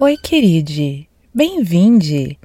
Oi, queride. Bem-vinde.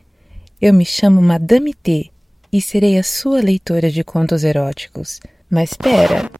Eu me chamo Madame T e serei a sua leitora de contos eróticos. Mas espera.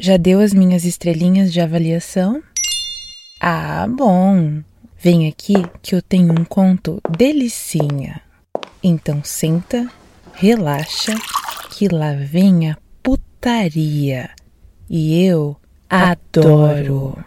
Já deu as minhas estrelinhas de avaliação? Ah, bom. Vem aqui que eu tenho um conto delicinha. Então senta, relaxa, que lá vem a putaria. E eu adoro.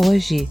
Hoje,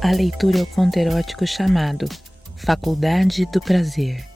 a leitura é o conto erótico chamado Faculdade do Prazer.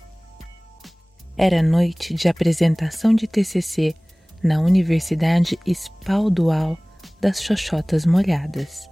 Era noite de apresentação de TCC na Universidade Espaldual das Xoxotas Molhadas,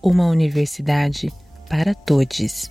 uma universidade para todos.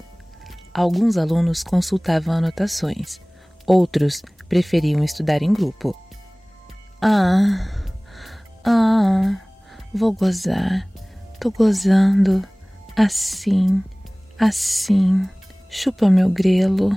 Alguns alunos consultavam anotações, outros preferiam estudar em grupo. Ah, ah, vou gozar Tô gozando assim, assim. Chupa meu grelo,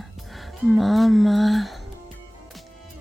mama.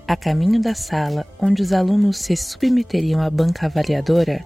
A caminho da sala onde os alunos se submeteriam à banca avaliadora,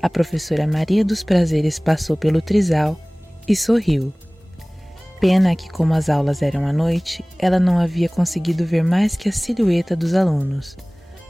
a professora Maria dos Prazeres passou pelo trisal e sorriu. Pena que, como as aulas eram à noite, ela não havia conseguido ver mais que a silhueta dos alunos,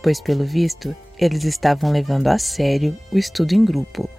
pois, pelo visto, eles estavam levando a sério o estudo em grupo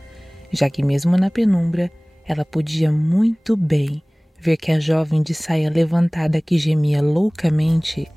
já que, mesmo na penumbra, ela podia muito bem ver que a jovem de saia levantada que gemia loucamente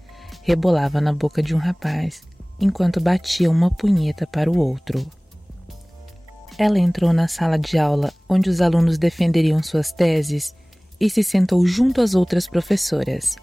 rebolava na boca de um rapaz enquanto batia uma punheta para o outro. Ela entrou na sala de aula onde os alunos defenderiam suas teses e se sentou junto às outras professoras.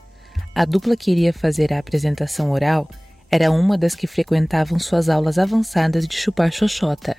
A dupla que iria fazer a apresentação oral era uma das que frequentavam suas aulas avançadas de chupar xoxota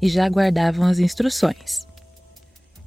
e já aguardavam as instruções.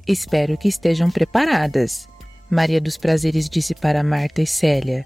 Espero que estejam preparadas, Maria dos Prazeres disse para Marta e Célia.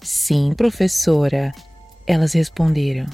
Sim, professora, elas responderam.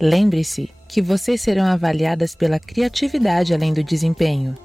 Lembre-se que vocês serão avaliadas pela criatividade além do desempenho.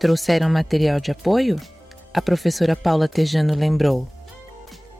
Trouxeram material de apoio? A professora Paula Tejano lembrou.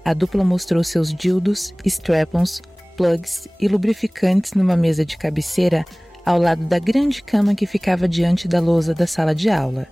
A dupla mostrou seus dildos, strap-ons, plugs e lubrificantes numa mesa de cabeceira ao lado da grande cama que ficava diante da lousa da sala de aula.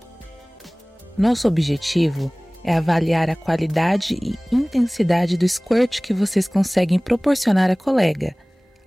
Nosso objetivo é avaliar a qualidade e intensidade do squirt que vocês conseguem proporcionar à colega.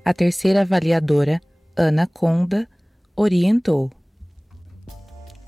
A terceira avaliadora, Ana Conda, orientou.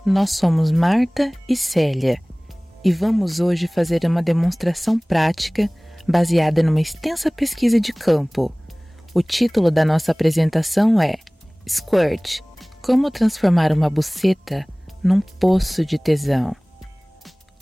Nós somos Marta e Célia e vamos hoje fazer uma demonstração prática baseada numa extensa pesquisa de campo. O título da nossa apresentação é Squirt Como transformar uma buceta num poço de tesão.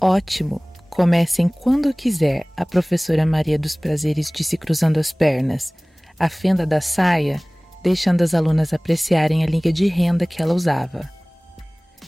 Ótimo! Comecem quando quiser, a professora Maria dos Prazeres disse cruzando as pernas, a fenda da saia, deixando as alunas apreciarem a linha de renda que ela usava.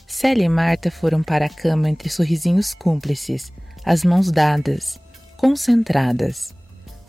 Célia e Marta foram para a cama entre sorrisinhos cúmplices, as mãos dadas, concentradas.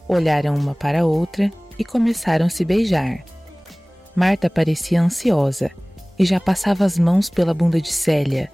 Olharam uma para a outra e começaram a se beijar. Marta parecia ansiosa e já passava as mãos pela bunda de Célia,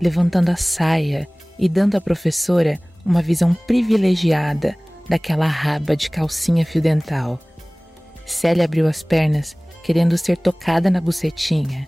levantando a saia e dando à professora uma visão privilegiada daquela raba de calcinha fio dental. Célia abriu as pernas, querendo ser tocada na bucetinha,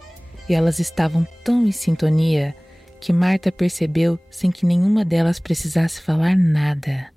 e elas estavam tão em sintonia que Marta percebeu sem que nenhuma delas precisasse falar nada.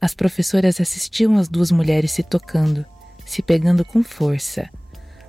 As professoras assistiam as duas mulheres se tocando, se pegando com força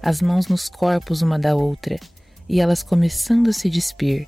as mãos nos corpos uma da outra, e elas começando a se despir.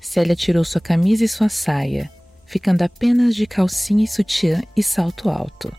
Célia tirou sua camisa e sua saia, ficando apenas de calcinha e sutiã e salto alto.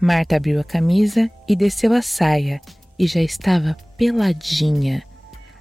Marta abriu a camisa e desceu a saia, e já estava peladinha.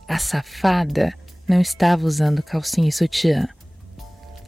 A safada não estava usando calcinha e sutiã.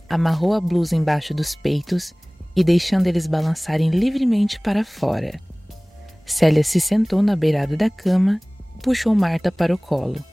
Amarrou a blusa embaixo dos peitos e deixando eles balançarem livremente para fora. Célia se sentou na beirada da cama e puxou Marta para o colo,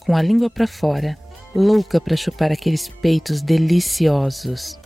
com a língua para fora, louca para chupar aqueles peitos deliciosos.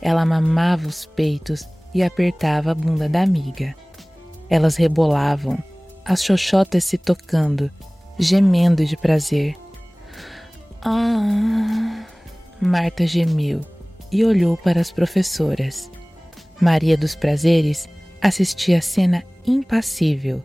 Ela mamava os peitos e apertava a bunda da amiga. Elas rebolavam, as xoxotas se tocando, gemendo de prazer. Ah! Marta gemeu e olhou para as professoras. Maria dos Prazeres assistia a cena impassível,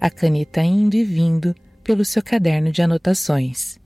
a caneta indo e vindo pelo seu caderno de anotações.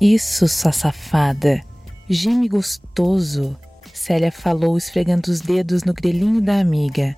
Isso, sua safada. Gime gostoso, Célia falou, esfregando os dedos no grelhinho da amiga.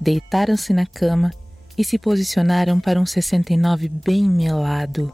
Deitaram-se na cama e se posicionaram para um 69 bem melado,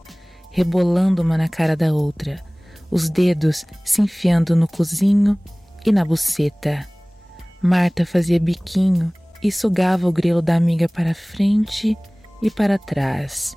rebolando uma na cara da outra, os dedos se enfiando no cozinho e na buceta. Marta fazia biquinho e sugava o grelo da amiga para frente e para trás,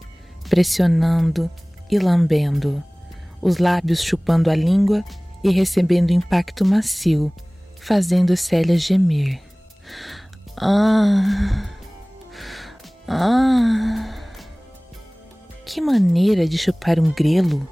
pressionando e lambendo os lábios chupando a língua e recebendo impacto macio, fazendo Célia gemer. Ah. Ah. Que maneira de chupar um grelo!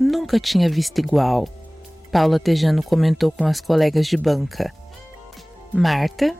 Nunca tinha visto igual. Paula Tejano comentou com as colegas de banca. Marta,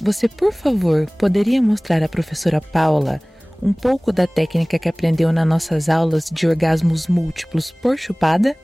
você por favor poderia mostrar à professora Paula um pouco da técnica que aprendeu nas nossas aulas de orgasmos múltiplos por chupada?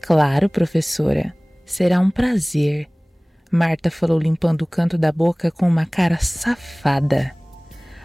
Claro, professora, será um prazer. Marta falou limpando o canto da boca com uma cara safada.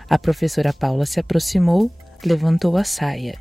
A professora Paula se aproximou, levantou a saia.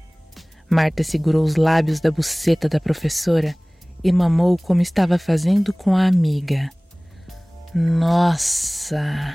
Marta segurou os lábios da buceta da professora e mamou como estava fazendo com a amiga. Nossa!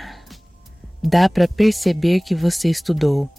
Dá para perceber que você estudou.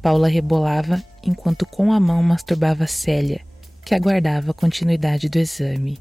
Paula rebolava enquanto com a mão masturbava Célia, que aguardava a continuidade do exame.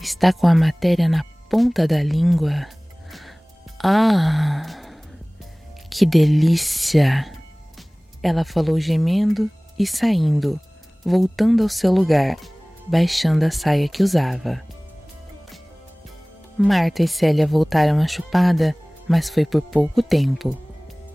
Está com a matéria na ponta da língua? Ah, que delícia! Ela falou gemendo e saindo, voltando ao seu lugar, baixando a saia que usava. Marta e Célia voltaram à chupada mas foi por pouco tempo.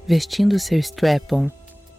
Vestindo seu strap-on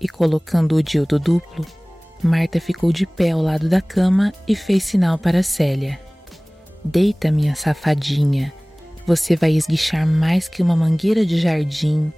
e colocando o dildo duplo, Marta ficou de pé ao lado da cama e fez sinal para Célia. Deita, minha safadinha. Você vai esguichar mais que uma mangueira de jardim.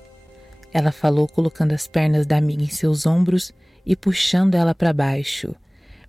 Ela falou, colocando as pernas da amiga em seus ombros e puxando ela para baixo,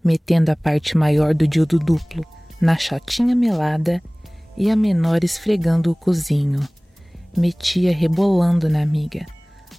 metendo a parte maior do dildo duplo na chotinha melada e a menor esfregando o cozinho metia rebolando na amiga,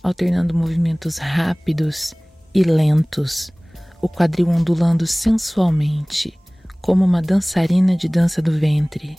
alternando movimentos rápidos e lentos, o quadril ondulando sensualmente, como uma dançarina de dança do ventre.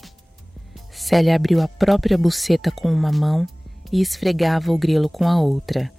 Célia abriu a própria buceta com uma mão e esfregava o grelo com a outra,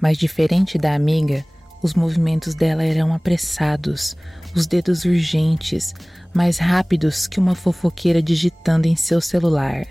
mas diferente da amiga, os movimentos dela eram apressados, os dedos urgentes, mais rápidos que uma fofoqueira digitando em seu celular.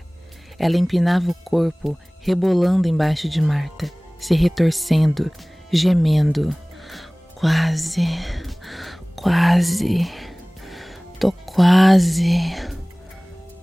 Ela empinava o corpo, rebolando embaixo de Marta, se retorcendo, gemendo. Quase, quase, tô quase.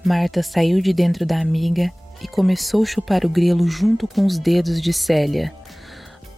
Marta saiu de dentro da amiga e começou a chupar o grelo junto com os dedos de Célia.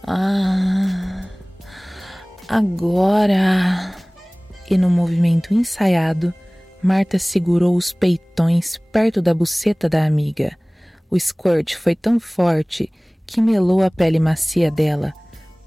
Ah, agora! E no movimento ensaiado, Marta segurou os peitões perto da buceta da amiga. O squirt foi tão forte que melou a pele macia dela.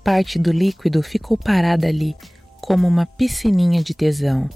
Parte do líquido ficou parada ali, como uma piscininha de tesão.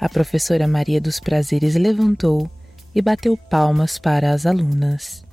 A professora Maria dos Prazeres levantou e bateu palmas para as alunas.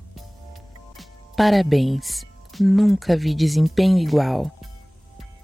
Parabéns, nunca vi desempenho igual.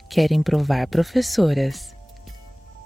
Querem provar, professoras?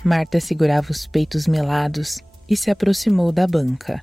Marta segurava os peitos melados e se aproximou da banca.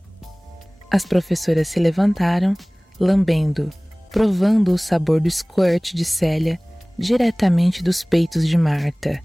As professoras se levantaram, lambendo, provando o sabor do squirt de Célia diretamente dos peitos de Marta.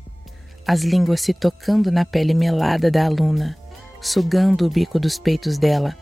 As línguas se tocando na pele melada da aluna, sugando o bico dos peitos dela,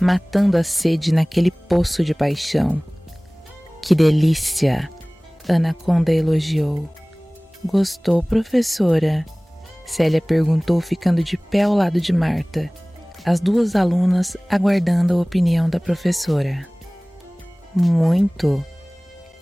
matando a sede naquele poço de paixão. Que delícia! Anaconda elogiou. Gostou, professora? Célia perguntou, ficando de pé ao lado de Marta, as duas alunas aguardando a opinião da professora. Muito.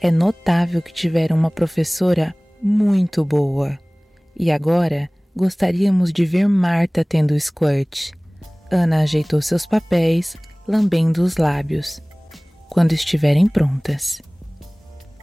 É notável que tiveram uma professora muito boa. E agora gostaríamos de ver Marta tendo o squirt. Ana ajeitou seus papéis, lambendo os lábios. Quando estiverem prontas.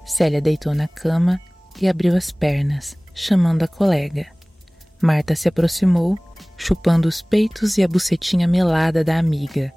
Célia deitou na cama e abriu as pernas, chamando a colega. Marta se aproximou, chupando os peitos e a bucetinha melada da amiga,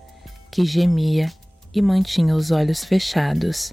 que gemia e mantinha os olhos fechados.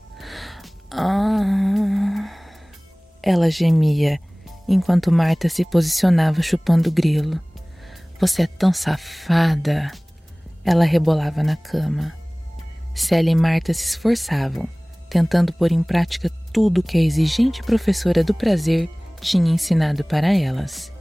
Ah. Ela gemia, enquanto Marta se posicionava chupando o grilo. Você é tão safada! Ela rebolava na cama. Célia e Marta se esforçavam, tentando pôr em prática tudo que a exigente professora do prazer tinha ensinado para elas.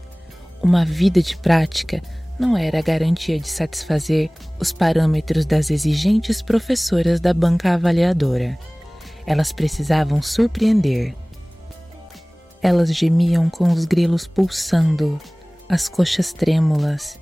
Uma vida de prática não era a garantia de satisfazer os parâmetros das exigentes professoras da banca avaliadora. Elas precisavam surpreender. Elas gemiam com os grilos pulsando, as coxas trêmulas,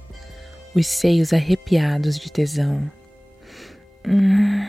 os seios arrepiados de tesão. Hum,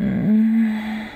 hum,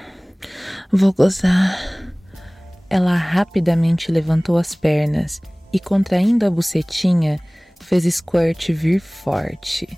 vou gozar. Ela rapidamente levantou as pernas e, contraindo a bucetinha, fez Squirt vir forte,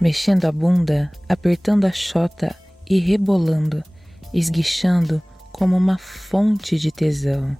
mexendo a bunda, apertando a chota e rebolando, esguichando como uma fonte de tesão.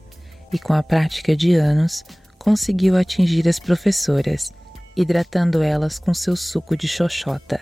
E com a prática de anos, conseguiu atingir as professoras, hidratando elas com seu suco de xoxota.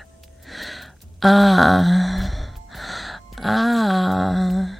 Ah! Ah!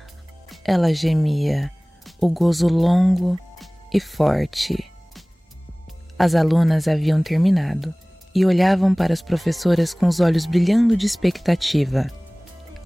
Ela gemia, o gozo longo e forte. As alunas haviam terminado e olhavam para as professoras com os olhos brilhando de expectativa.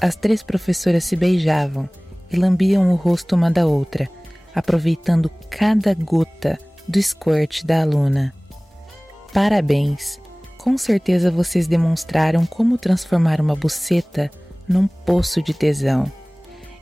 As três professoras se beijavam e lambiam o rosto uma da outra, aproveitando cada gota do squirt da aluna. Parabéns! Com certeza vocês demonstraram como transformar uma buceta num poço de tesão.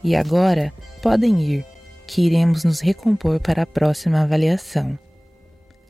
E agora podem ir, que iremos nos recompor para a próxima avaliação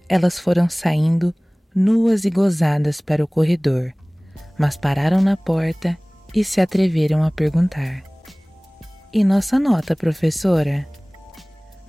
elas foram saindo nuas e gozadas para o corredor, mas pararam na porta e se atreveram a perguntar: E nossa nota, professora?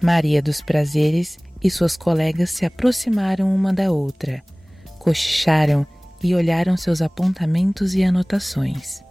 Maria dos Prazeres e suas colegas se aproximaram uma da outra, cochicharam e olharam seus apontamentos e anotações.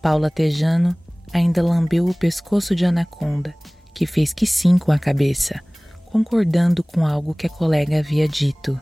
Paula Tejano ainda lambeu o pescoço de Anaconda, que fez que sim com a cabeça concordando com algo que a colega havia dito.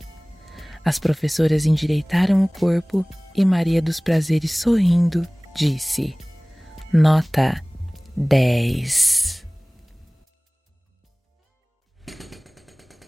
As professoras endireitaram o corpo e Maria dos Prazeres, sorrindo, disse: Nota 10.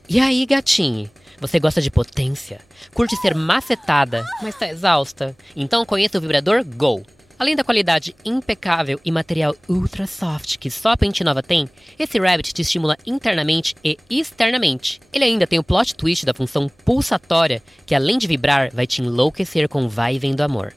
E aí, gatinho? Você gosta de potência? Curte ser macetada, mas tá exausta? Então conheça o vibrador Go. Além da qualidade impecável e material ultra soft que só a Pente Nova tem, esse Rabbit te estimula internamente e externamente. Ele ainda tem o plot twist da função pulsatória, que além de vibrar, vai te enlouquecer com vai e vem do amor.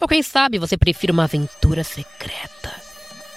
Ou quem sabe você prefira uma aventura secreta.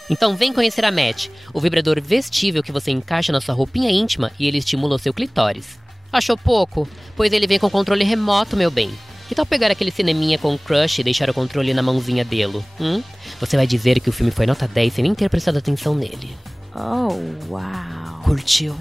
Então vem conhecer a Match, o vibrador vestível que você encaixa na sua roupinha íntima e ele estimula o seu clitóris. Achou pouco? Pois ele vem com controle remoto, meu bem. Que tal pegar aquele cineminha com o crush e deixar o controle na mãozinha dele? Hum? Você vai dizer que o filme foi nota 10 sem nem ter prestado atenção nele. Oh, uau! Curtiu?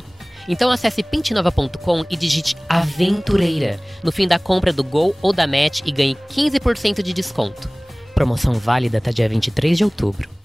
Então acesse pentenova.com e digite Aventureira no fim da compra do Gol ou da Match e ganhe 15% de desconto. Promoção válida até dia 23 de outubro.